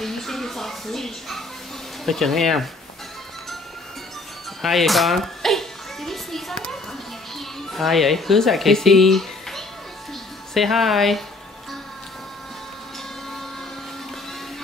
Did you say he's all asleep? Picture em Ai vậy con? Hey, did you sneeze on there? Ai vậy? Who's that Casey? Say hi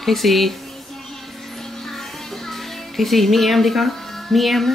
Casey Casey, mi em đi con Mi em đi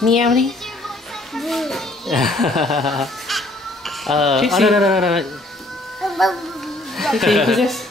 Mi em đi Ờ, oh, no, no, no, no, no. Casey, who's this?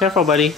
Careful, buddy.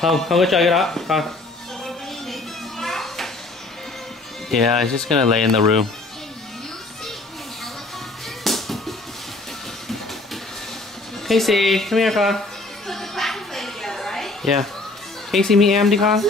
Không, không có chơi cái đó, con. Yeah, he's just gonna lay in the room. Casey, come here, con. Put the crack and play together, right? Yeah. Casey, meet em đi con.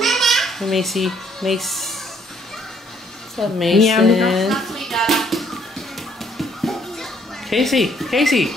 Hey, Macy. Mace. What's up, Mason? Not sweet, Casey, Casey.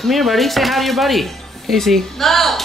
Come here, buddy. Say hi to your buddy. Casey. No!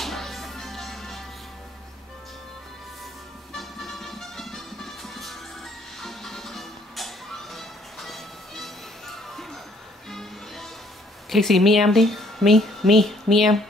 Casey, mi em đi. Mi, mi, mi em.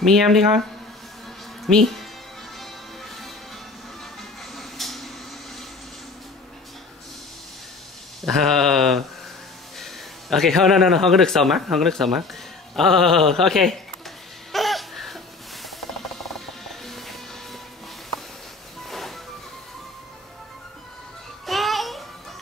Mi em đi con. Mi. Ờ. Ok, không, no, no, no, không có được sờ mắt, không có được sờ mắt. Ờ, ok.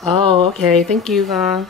Oh, okay, thank you, con.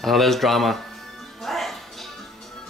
oh, there's drama. What?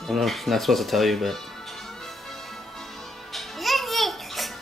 I'm not, know, I'm not supposed to tell you, but.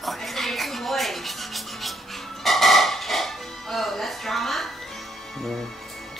I. Oh, that's drama?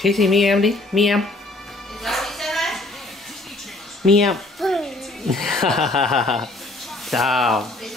Casey, mi em đi, mi em, Is that what you said, Raj? mi em. Chào. Is